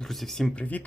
Друзі, всім привіт!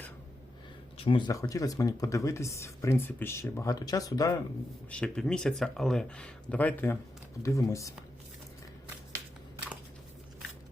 Чомусь захотілося мені подивитись, в принципі, ще багато часу, да? ще півмісяця, але давайте подивимось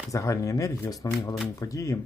загальні енергії, основні головні події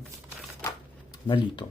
на літо.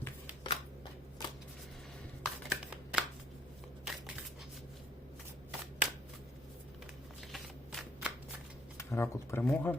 Ракут перемога.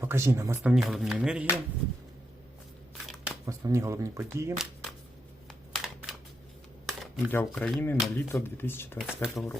Покажіть нам основні головні енергії. Основні головні події для України на літо 2025 року.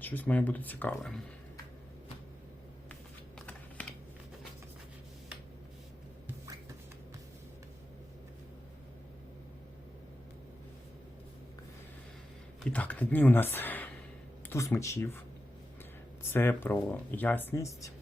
Щось має бути цікаве. І так, на дні у нас туз мечів. Це про ясність,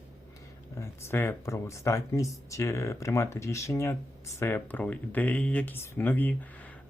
е, це про здатність е, приймати рішення, це про ідеї, якісь нові,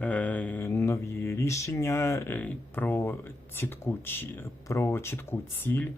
е, нові рішення, про чітку, про чітку ціль.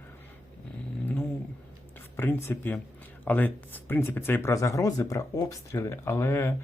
Ну, в принципі, але в принципі це і про загрози, про обстріли, але,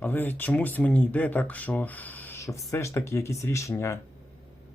але чомусь мені йде так, що, що все ж таки якісь рішення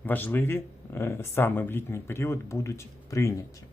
важливі е, саме в літній період будуть прийняті.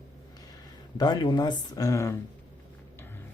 Далі у нас е,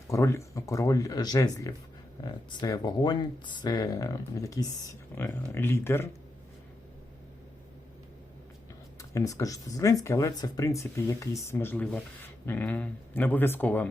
король, король жезлів. Е, Це вогонь, це якийсь лідер. Я не скажу, що Зеленський, але це, в принципі, якийсь, можливо, не обов'язково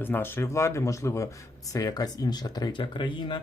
з нашої влади, можливо, це якась інша третя країна.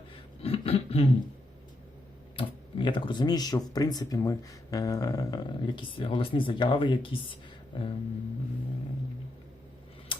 Я так розумію, що в принципі ми е, якісь голосні заяви, якісь ем,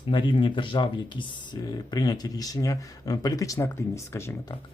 на рівні держав, якісь е, прийняті рішення, Е, політична активність, скажімо так.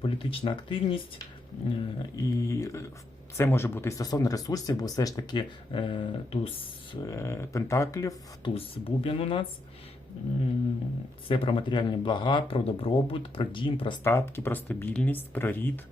Політична активність, і це може бути і стосовно ресурсів, бо все ж таки туз пентаклів, туз бубін у нас. Це про матеріальні блага, про добробут, про дім, про статки, про стабільність, про рід,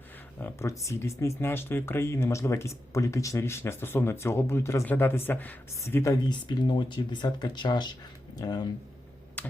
про цілісність нашої країни. Можливо, якісь політичні рішення стосовно цього будуть розглядатися в світовій спільноті, десятка чаш. Е,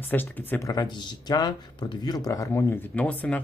Все ж таки це про радість життя, про довіру, про гармонію в відносинах.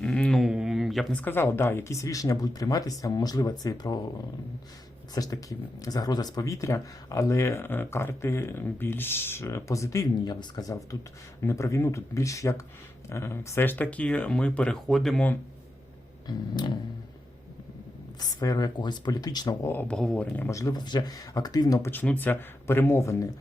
Ну, я б не сказала, да, якісь рішення будуть прийматися, можливо, це про е, все ж таки загроза з повітря, але е, карти більш е, позитивні, я би сказав. Тут не про війну, тут більш як е, все ж таки ми переходимо в сферу якогось політичного обговорення. Можливо, вже активно почнуться перемовини.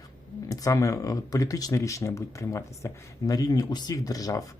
Саме е, політичні рішення будуть прийматися на рівні усіх держав.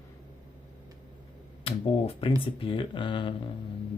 Бо, в принципі, е,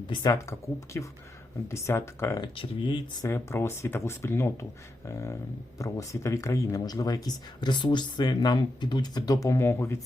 десятка кубків, десятка червій це про світову спільноту, е, про світові країни. Можливо, якісь ресурси нам підуть в допомогу від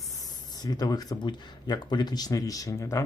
світових, це будуть як політичне рішення. Да?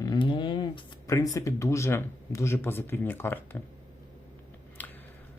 Ну, в принципі, дуже, дуже позитивні карти.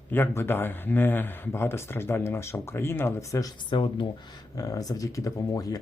Як би да, не багатостраждальна наша Україна, але все ж все одно е, завдяки допомоги,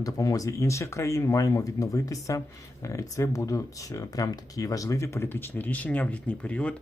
допомозі інших країн маємо відновитися. Е, І це будуть е, прям такі важливі політичні рішення в літній період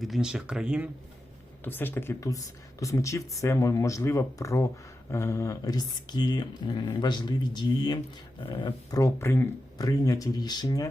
від інших країн. То все ж таки туз, туз мечів це можливо про е, різкі важливі дії, е, про прийняті рішення.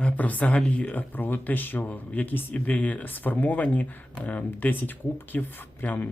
Е, Про взагалі про те, що якісь ідеї сформовані, е, 10 кубків, прям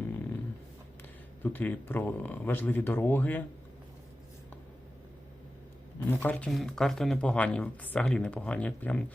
тут і про важливі дороги. Ну, карти, карти непогані, взагалі непогані. Прям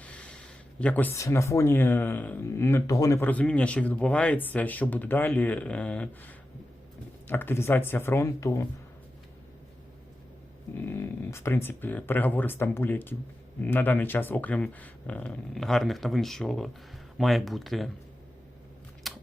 якось на фоні е, того непорозуміння, що відбувається, що буде далі. е, Активізація фронту. В принципі, переговори в Стамбулі, які на даний час, окрім е, гарних новин, що має бути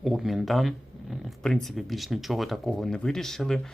обмін, да? в принципі, більш нічого такого не вирішили,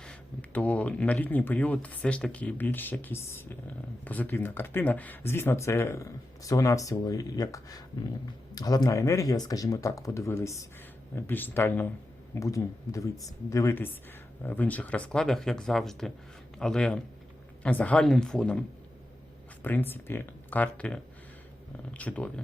то на літній період все ж таки більш якась е, позитивна картина. Звісно, це всього-навсього як головна енергія, скажімо так, подивились е, більш детально будемо дивитись, дивитись е, в інших розкладах, як завжди. Але загальним фоном, в принципі, карти чудові.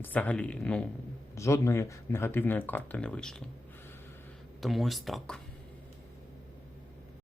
Взагалі, ну, жодної негативної карти не вийшло. Тому ось так.